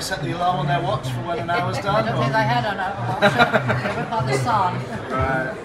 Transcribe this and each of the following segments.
they set the alarm on their watch for when an hour's done? I don't think or- they had an watch. They went by the sun. Right.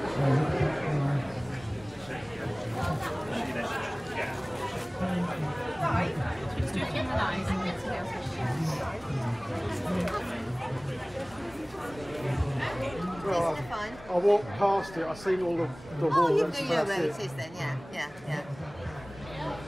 Well, Fine. I, I walked past it, I seen all the, the Oh, wall, you that's knew where it. it is then, yeah, yeah, yeah.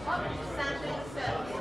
Uh,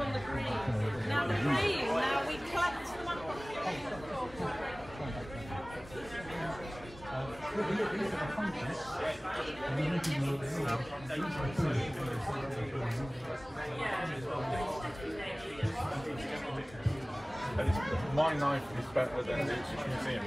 Now the green, now we collect the one. And it's, my knife is better than the Ipswich Museum.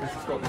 This has got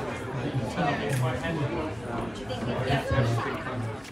Yeah.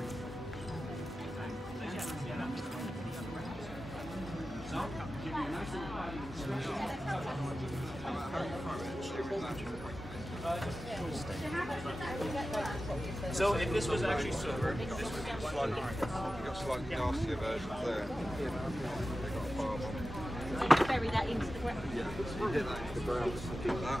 Nastier versions there. They got a barb on. Bury that into the ground. So you hit that into the ground like that.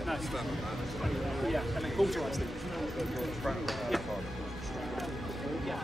And then stab it man. yeah, and then cauterize it. Yeah.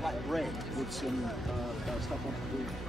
Black bread with some uh, stuff on the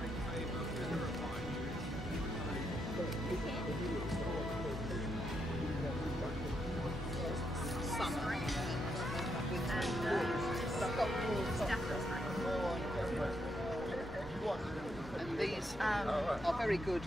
very good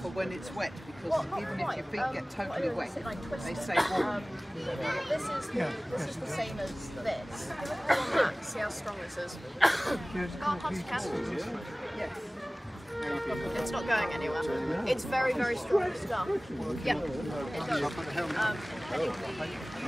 for when it's wet because even if your feet get totally wet, they stay warm. This is this is the same as this. Pull on that, see how strong this is. Oh, pass. Yes. It's not going anywhere. It's very, very strong stuff. Yeah, it does.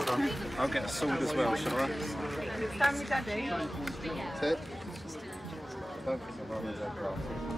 Um, I'll get a sword as well, shall I? Family daddy. Ted? I don't think I've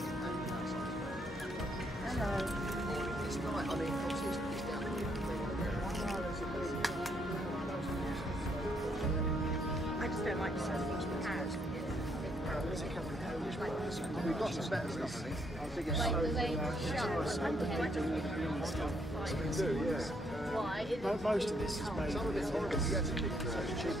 Why? Most of this is made to. such a cheap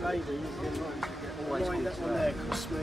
can Always that one there cost me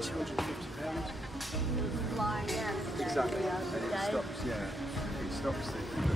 two hundred and fifty pounds. Flying in. Exactly. Yeah, And it stops, yeah. It stops the.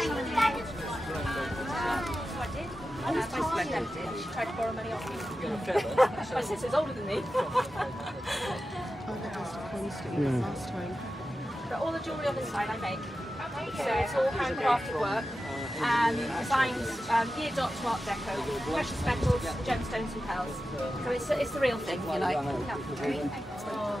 Um, gear dot to Art Deco, precious metals, gemstones and pearls. So it's, it's the real thing, if you like. Yeah. Oh,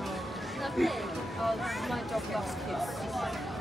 lovely. Oh, this is my dog lost kids.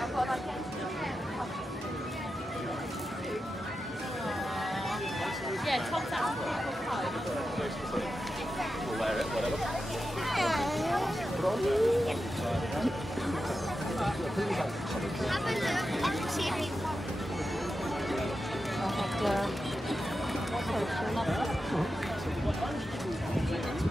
I've got like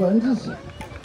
Albans,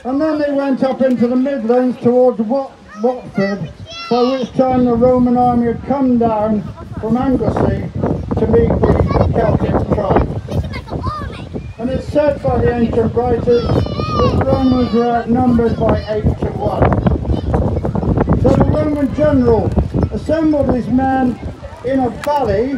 and then they went up into the Midlands towards Wat- Watford, by which time the Roman army had come down from Anglesey to meet the Celtic tribes. And it's said by the ancient writers that the Romans were outnumbered by eight to one. So the Roman general assembled his men in a valley,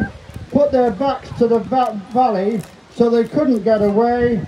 put their backs to the va- valley so they couldn't get away,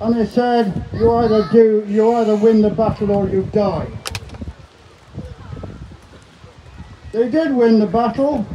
and they said, you either do, you either win the battle or you die. They did win the battle,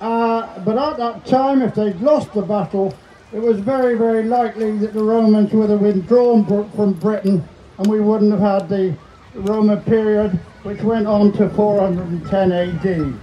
uh, but at that time, if they'd lost the battle, it was very, very likely that the Romans would have withdrawn from Britain and we wouldn't have had the Roman period, which went on to 410 AD.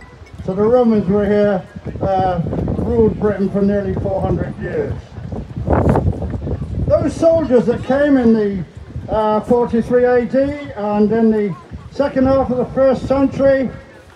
So the Romans were here, uh, ruled Britain for nearly 400 years. Those soldiers that came in the uh, 43 AD and in the second half of the first century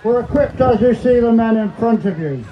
were equipped as you see the men in front of you.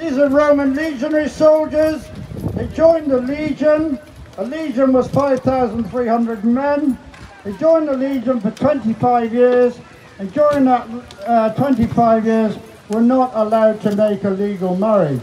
These are Roman legionary soldiers. They joined the legion. A legion was 5,300 men. They joined the legion for 25 years, and during that uh, 25 years were not allowed to make a legal marriage.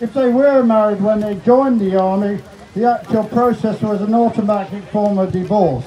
If they were married when they joined the army, the actual process was an automatic form of divorce.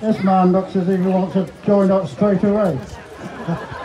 This man looks as if he wants to join up straight away.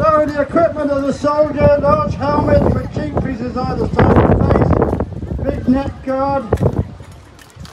So the equipment of the soldier, large helmet with cheek pieces either side of the face, big neck guard,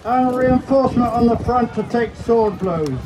and reinforcement on the front to take sword blows.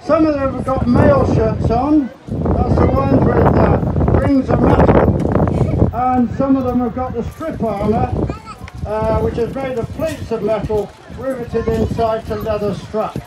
Some of them have got mail shirts on, that's the ones with uh, rings of metal, and some of them have got the strip armour, uh, which is made of plates of metal riveted inside to leather straps.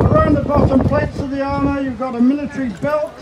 Around the bottom plates of the armour you've got a military belt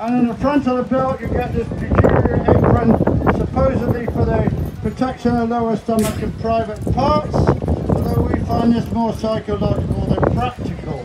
and in the front of the belt you get this peculiar apron supposedly for the protection of lower stomach and private parts although we find this more psychological than practical.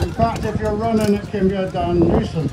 In fact, if you're running, it can be a damn nuisance.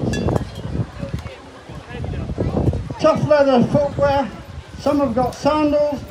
Tough leather footwear. Some have got sandals,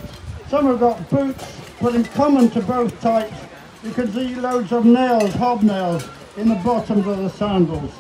some have got boots, but in common to both types, you can see loads of nails, hobnails, in the bottoms of the sandals.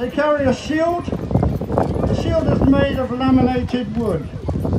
They carry a shield. The shield is made of laminated wood.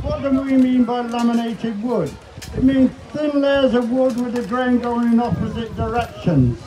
What do we mean by laminated wood? It means thin layers of wood with the grain going in opposite directions.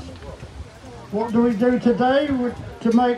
What do we do today to make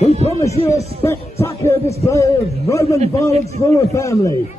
we promise you a spectacular display of Roman violence for a family.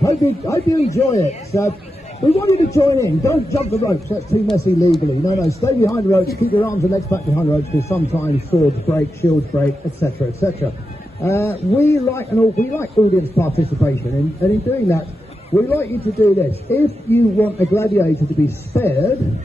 Hope you, hope you enjoy it. So we want you to join in. Don't jump the ropes. That's too messy legally. No, no. Stay behind the ropes. Keep your arms and legs back behind the ropes because sometimes swords break, shields break, etc., etc. Uh, we like an we like audience participation, and, and in doing that, we like you to do this. If you want a gladiator to be spared,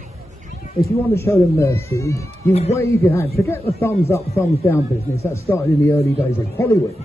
if you want to show them mercy, you wave your hand. Forget the thumbs up, thumbs down business. That started in the early days of Hollywood.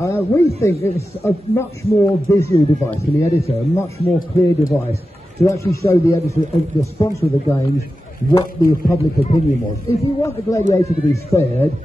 Uh, we think it's a much more visual device for the editor, a much more clear device to actually show the editor, uh, the sponsor of the games, what the public opinion was. If you want the gladiator to be spared,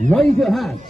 wave your hands.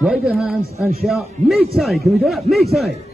Wave your hands and shout, Mitte! Can we do that? Mitte!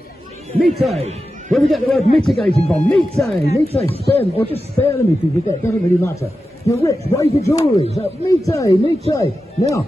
Mitte! Where we get the word mitigating from? Mitte, mitte, spare them, or just spare them if you forget, doesn't really matter. You're rich, wave your jewellery. So, mitte, mitte. Now,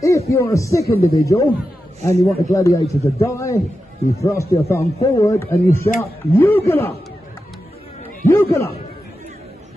if you're a sick individual and you want the gladiator to die, you thrust your thumb forward and you shout, Jugula! Jugula!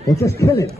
Or just kill it.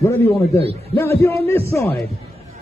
Whatever you want to do. Now, if you're on this side,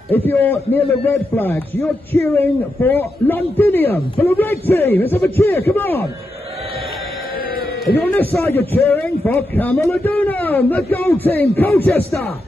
if you're near the red flags, you're cheering for Londinium, for the red team. Let's have a cheer, come on. And on this side, you're cheering for Camulodunum, the gold team, Colchester.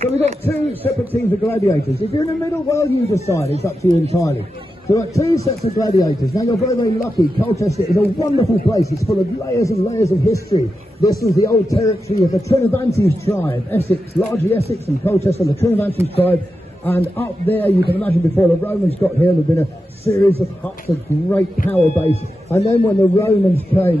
So we've got two separate teams of gladiators. If you're in the middle, well, you decide. It's up to you entirely. So we've got two sets of gladiators. Now you're very, very lucky. Colchester is a wonderful place. It's full of layers and layers of history. This was the old territory of the Trinovantes tribe, Essex, largely Essex and Colchester, the Trinovantes tribe. And up there, you can imagine before the Romans got here, there'd been a series of huts, a great power base. And then when the Romans came,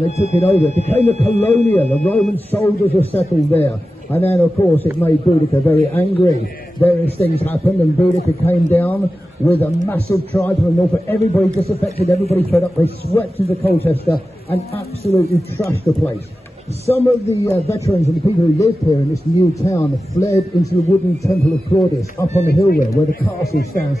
they took it over. It became a colonia. The Roman soldiers were settled there. And then, of course, it made Boudicca very angry. Various things happened, and Boudicca came down with a massive tribe from the north. Everybody disaffected, everybody fed up. They swept into Colchester and absolutely trashed the place. Some of the uh, veterans and the people who lived here in this new town fled into the wooden temple of Claudius up on the hill there, where the castle stands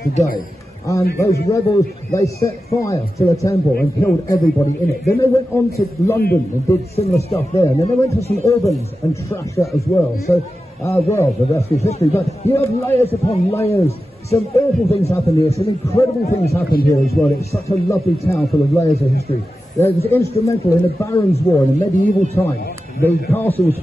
today and those rebels, they set fire to the temple and killed everybody in it. Then they went on to London and did similar stuff there, and then they went to St Albans and trashed that as well. So, uh, well, the rest is history. But you have layers upon layers. Some awful things happened here, some incredible things happened here as well. It's such a lovely town full of layers of history. It was instrumental in the Barons' War in the medieval time. The castle was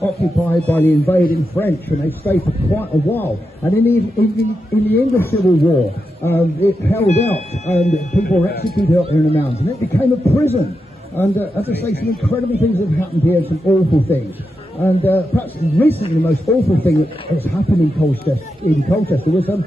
occupied by the invading French, and they stayed for quite a while. And in the, in the, in the English Civil War, um, it held out, and people were executed out there in the mountains, and it became a prison. And uh, as I say, some incredible things have happened here, some awful things. And uh, perhaps recently, the most awful thing that has happened in Colchester, in Colchester was um,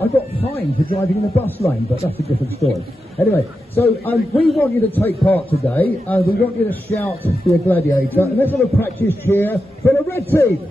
I got fined for driving in a bus lane, but that's a different story. Anyway, so um, we want you to take part today. Uh, we want you to shout for a gladiator. And let's have a practice cheer for the red team.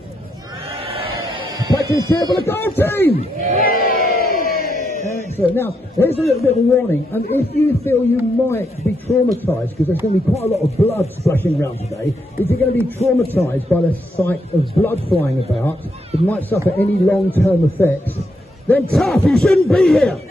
Practice cheer for the gold team. Excellent. Now, here's a little bit of a warning. And um, if you feel you might be traumatised, because there's going to be quite a lot of blood splashing around today, if you're going to be traumatised by the sight of blood flying about, it might suffer any long-term effects, then tough, you shouldn't be here.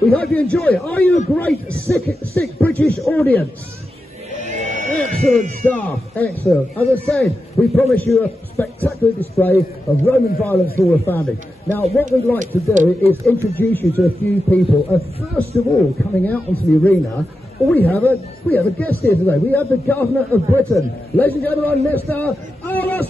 We hope you enjoy it. Are you a great sick, sick British audience? Excellent stuff. Excellent. As I said, we promise you a spectacular display of Roman violence for the family. Now, what we'd like to do is introduce you to a few people. Uh, first of all, coming out onto the arena, we have a we have a guest here today. We have the Governor of Britain, ladies and gentlemen, Mr. Aulus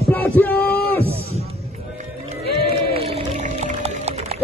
Plautius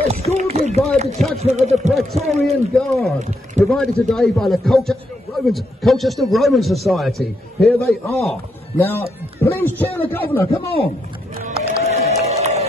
escorted by a detachment of the Praetorian Guard, provided today by the Colchester Roman, Colchester Roman Society. Here they are. Now, please cheer the governor, come on.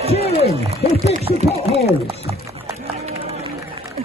Cheering, he'll fix the potholes.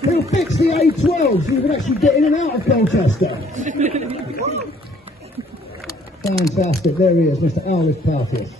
He'll fix the A12 so you can actually get in and out of Colchester. Fantastic. There he is, Mr. Aulus Plautius.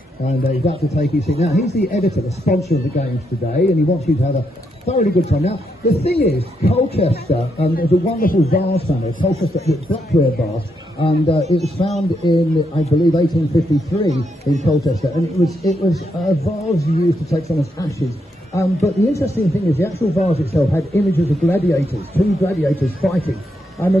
And uh, he's about to take his seat. Now, he's the editor, the sponsor of the games today, and he wants you to have a thoroughly good time. Now, the thing is, Colchester, um, there's a wonderful vase family, Colchester Blackbird vase, and uh, it was found in, I believe, 1853 in Colchester, and it was it was a vase used to take someone's ashes. Um, but the interesting thing is, the actual vase itself had images of gladiators, two gladiators fighting. And a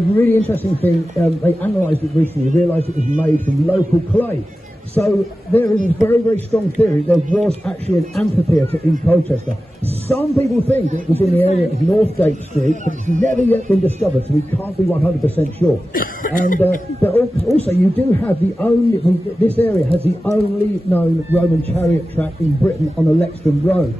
really interesting thing, um, they analysed it recently, realised it was made from local clay. So there is a very, very strong theory there was actually an amphitheatre in Colchester. Some people think it was in the area of Northgate Street, but it's never yet been discovered, so we can't be 100% sure. And uh, but also, you do have the only, this area has the only known Roman chariot track in Britain on Alexstrom Road.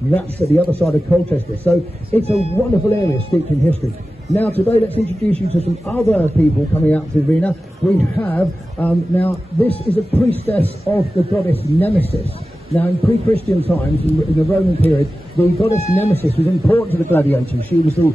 That's at the other side of Colchester. So it's a wonderful area steeped in history. Now today let's introduce you to some other people coming out to the arena. We have, um, now this is a priestess of the goddess Nemesis. Now in pre-Christian times, in, the Roman period, the goddess Nemesis was important to the gladiators. She was the,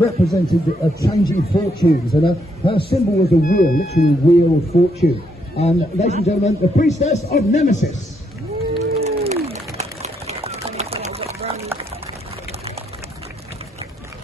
represented a changing fortunes and her symbol was a wheel, literally wheel of fortune. And ladies and gentlemen, the priestess of Nemesis.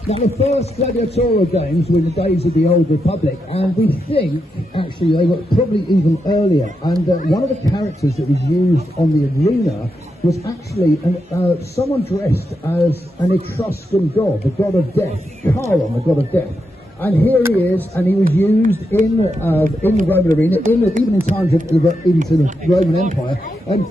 Now, the first gladiatorial games were in the days of the Old Republic, and we think, actually, they were probably even earlier. And uh, one of the characters that was used on the arena was actually an, uh, someone dressed as an Etruscan god, the god of death, Charon, the god of death. And here he is, and he was used in uh, in the Roman arena, in the, even in times of the, into the Roman Empire. And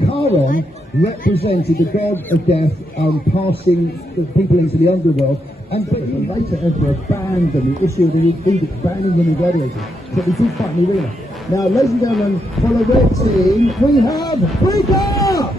Charon represented the god of death, um, passing people into the underworld and the later emperor banned them, he issued an edict banning women gladiators. So they do fight in the arena. Now, ladies and gentlemen, for the red team, we have Breaker!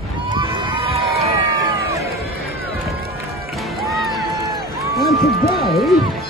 And today,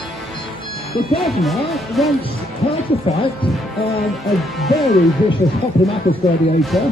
the governor wants her to fight um, a very vicious Hoplomachus gladiator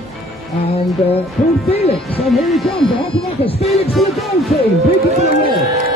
and uh, called Felix. And here he comes, the Hoplomachus. Felix for the gold team, Breaker for the red.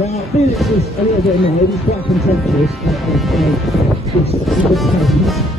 Now, Felix is a little bit annoyed, he's quite contemptuous uh, uh, this,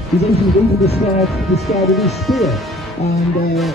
He's even, even discarded, discarded his spear, and uh,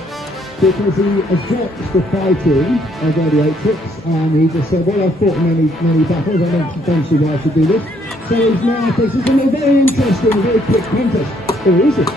because he objects to fighting a gladiatrix, and he just said, well, I've fought many, many battles, I don't, see why I should do this. So he's now thinks it's a very interesting, very quick contest. Or is it?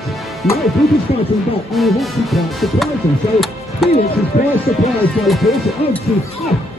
No, British fighting back, and he's actually quite surprising. So Felix is quite surprised by the force. Oh, geez. Ah.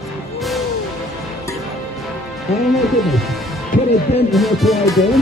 Oh my goodness. Put a dent in her pride there.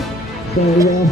So, uh,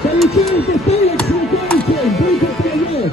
so you choose the Felix from Golden Team. Break up the red.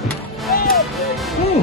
Oh.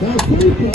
Now, Peter.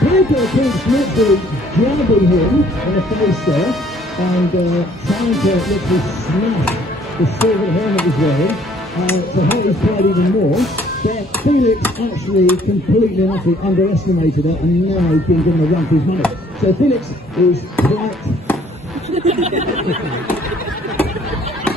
Peter keeps literally grabbing him in the face there and uh, trying to literally smash the silver helmet he's wearing uh, to hurt his pride even more. But Felix actually completely and utterly underestimated it and now he's been given a run for his money. So Felix is quite...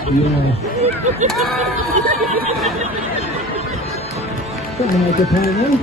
yeah. Got the microphone then.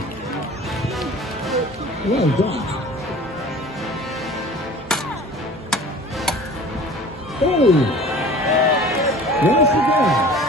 Well done. Oh! Once again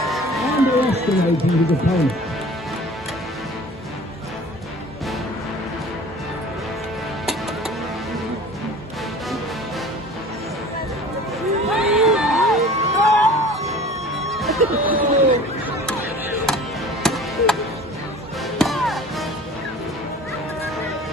underestimating his opponent.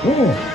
Oh.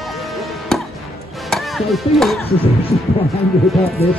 So Felix is angry about this.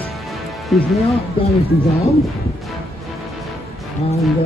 He's now damaged his arm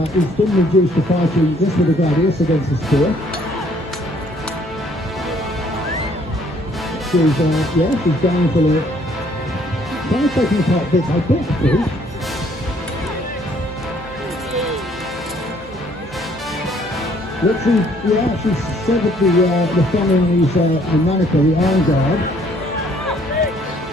uh, he's been reduced to fighting just with the gladius against the spear. She's, uh, yeah, she's going for the... Kind of taking apart bit by bit, I think. Literally, yeah, she's severed the, uh, the thumb in his uh, the manacle, the arm guard.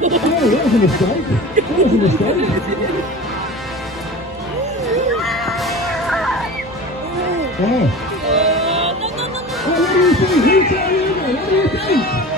Oh, there's a mistake. There's a mistake. Oh. Oh, what do you think? Who's that? What do you think?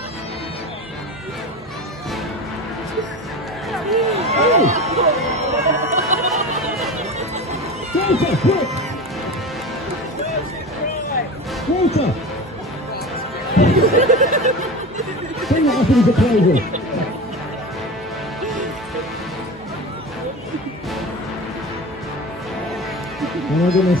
Oh my goodness.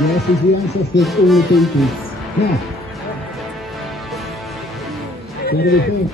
Yes, he's the ancestor of all the beetles. Now, what do we think?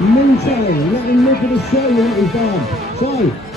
Minto, let him look at the show he's done. So,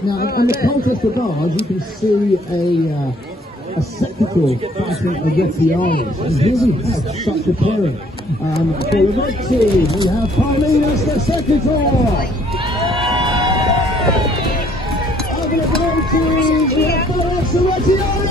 Now, on the of ours, you can see a uh, a secutor fighting a Retiarius. And have such a pairing. Um, for the red team, we have Paulinus the secutor. Over the blue team, we have Boris the.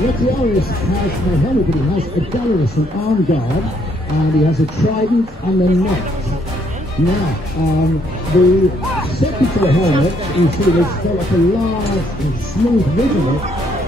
Now, Retiarius has no helmet, but he has a Galerus, an arm guard, and he has a trident and a net. Now, um, the secutor helmet, you see it's got like a large and smooth ridge it.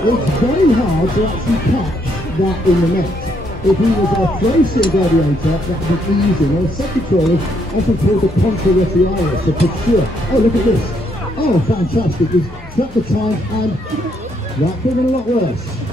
It's very hard to actually catch that in the net. If he was a Thracian gladiator, that would be easy. Now, the secutor often called the Contra so for sure. Oh, look at this. Oh, fantastic. He's got the time and that could have been a lot worse.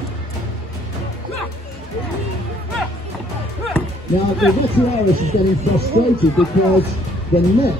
Now, the Retiarius is getting frustrated because the net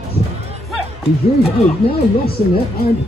is oh, now lost the net and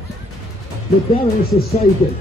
the Darius has saved it.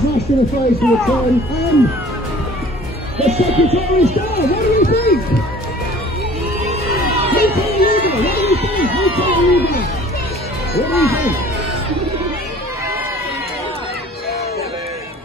Smashed in the face with a turn and the secutor is down. What do you think? What do you think? What do you think?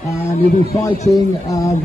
and you'll be fighting um,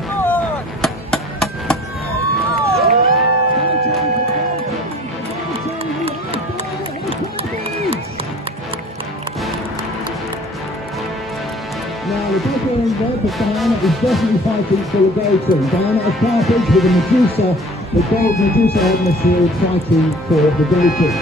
Now, big one there for Diana is definitely fighting for the gold team. Diana of Carthage with the Medusa, the gold Medusa head the shield fighting for the gold team.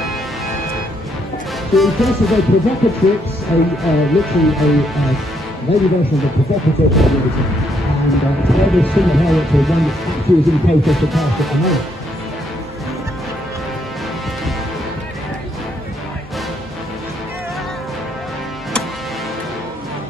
The dress is a provocatrix, a, uh, literally a uh, lady version of the provocateur community. And uh, it's very similar to one that actually is in protest to at the moment.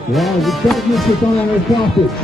Wow, the greatness of Diana of Carthage.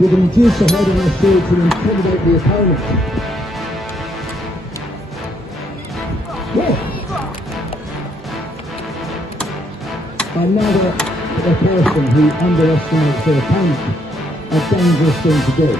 With a Medusa head on our shield to intimidate the opponent. Another a person who underestimates their opponent. A dangerous thing to do.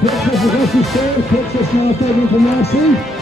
Pictures of Rusty Stone, pictures now taken from Mercy.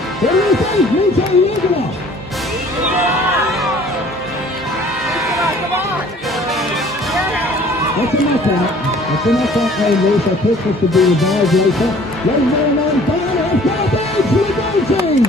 Jay Luther picked up to be revived later. One man on fire and fair play to the goal team.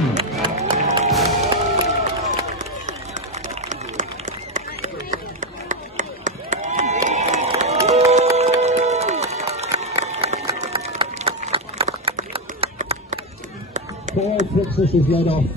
Paul Brixus is led off.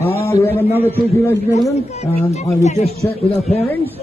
Ah, we have another trophy, ladies and gentlemen. Um, I will just check with our parents.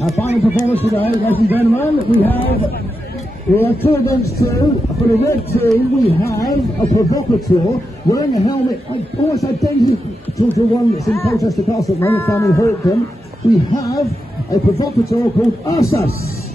Our final performance today, ladies and gentlemen, we have we have two against two. For the red team, we have a provocateur wearing a helmet almost identical to one that's in Colchester Castle at the moment, found in Hawthorne. We have a provocateur called Ursus.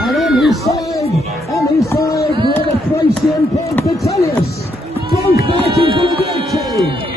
And on his side, on his side, we have a Thracian called Vitellius. Both fighting for the red team.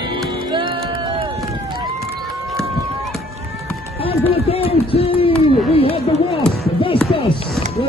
Team, we have the Wasp, Vestas,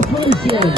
Thracian.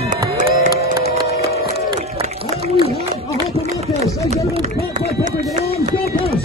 And we have a Hoplomachus, a gentleman caught by Patrick Arms, Gokas.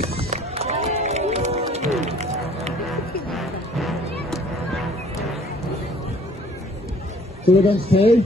Two against two.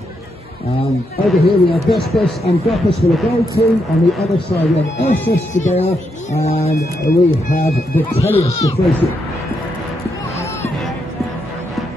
Um, over here we have Vespus and Goppus for the gold team. On the other side we have Ursus together and we have Vitellius the Thracian.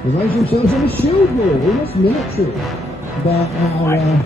They raise themselves in a shield wall, almost military. But our uh,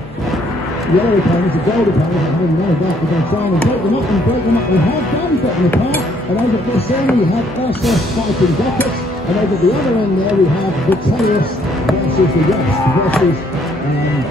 yellow opponents, the gold opponents, are having none of that. We're going to try and break them up and break them up. We have done break them apart. And over at this end we have Ursus fighting Goppus. And over at the other end there we have Vitellius versus the West versus, um,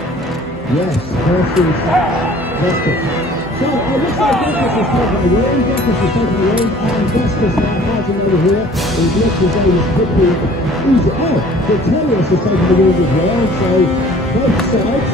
yes, versus Vestus. So I looks like Vestus is taking the win, Vestus is taking the win, and Vestus now fighting over here. It looks as though he's quickly easy. Oh, Vitellius is taking the as well, so both sides.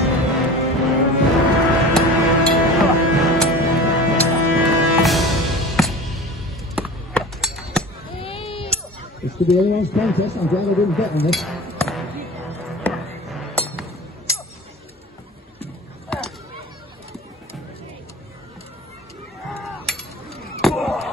This could be anyone's contest. I'm glad I didn't bet on this.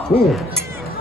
Whoa.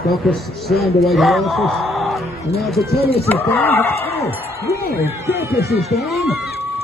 Goppus slammed away the Ursus. And now Vitellius is down. Oh, whoa. Goppus is down.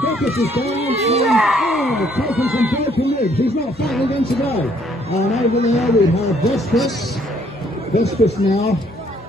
Goppus is down. And, oh, taking some broken ribs. He's not fighting again today. And over there we have Vestus. Vestus now.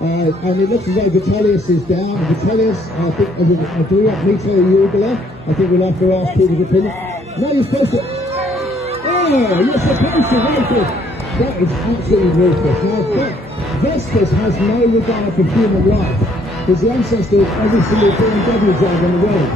Uh, and it looks as though Vitellius is down. Vitellius, I think, uh, do we want me to Ugula? I think we'll have to ask people's opinion. No, you're supposed to. Oh, you're supposed to it. That is absolutely ruthless. Now, that Vestus has no regard for human life. He's the ancestor of every single BMW driver in the world.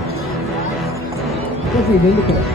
Doesn't even indicate.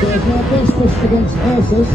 So it's now Vestus against Ursus.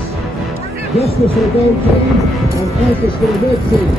For the gold team and Ursus for the red team.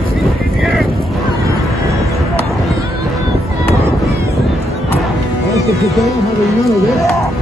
Ursus is down, having none of this.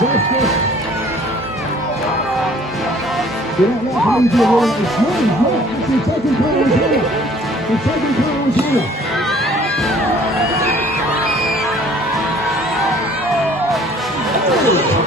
Justice. You're not laughing into the wall. It's not, he's not. He's taking Connor's here. He's taking Connor's here. Oh my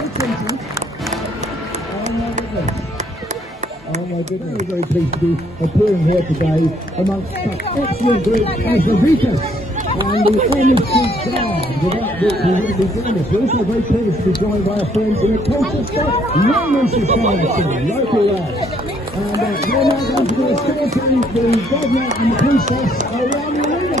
Very, very pleased to be appearing here today amongst such excellent group as the Vitas and the Army Street Guard. Without which we wouldn't be doing this. We're also very pleased to be joined by our friends in the Colchester Roman Society, local lads. And uh, we're now going to be escorting the governor and the princess around the arena.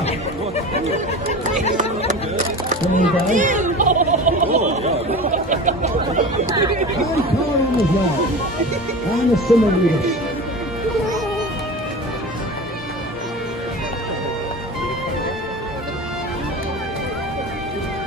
There you go. And Colin as well. And the summer leaders.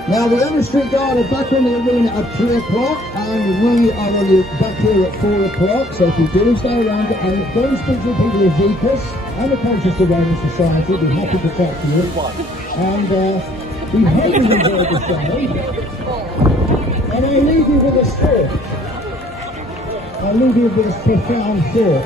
Now the Ermine Street Guard are back in the arena at 3 o'clock and we are on the back here at 4 o'clock so if you do stay around and speak the people of Zecus and the Conscious Awareness Society, we'll be happy to talk to you. And uh, we hope you've enjoyed the show. And I leave you with a thought. I leave you with this profound thought.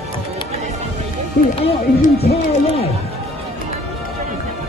Throughout his entire life,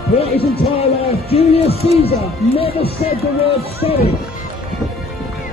Throughout his entire life, Julius Caesar never said the word sorry.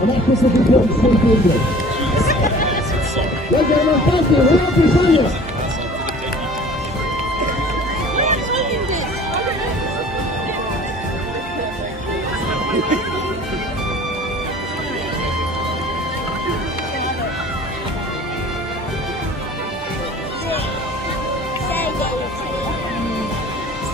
And that's because he couldn't speak English. Ladies and gentlemen, thank you. Happy Sunday. Sarah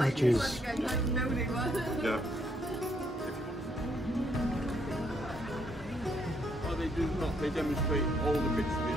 building one. Yeah. Well, they do not. They demonstrate all the bits of it.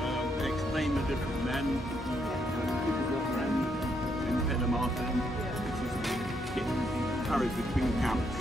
Um, they explain the different men who people walk around in Pedamartin, which is the kit carried between camps.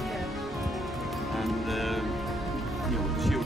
And, um, you know, the shields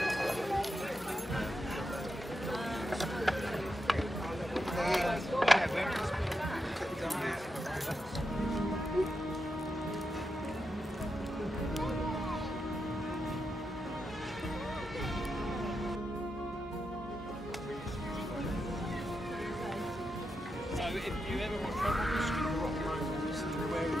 if you ever want trouble, just keep the rock over and listen to where it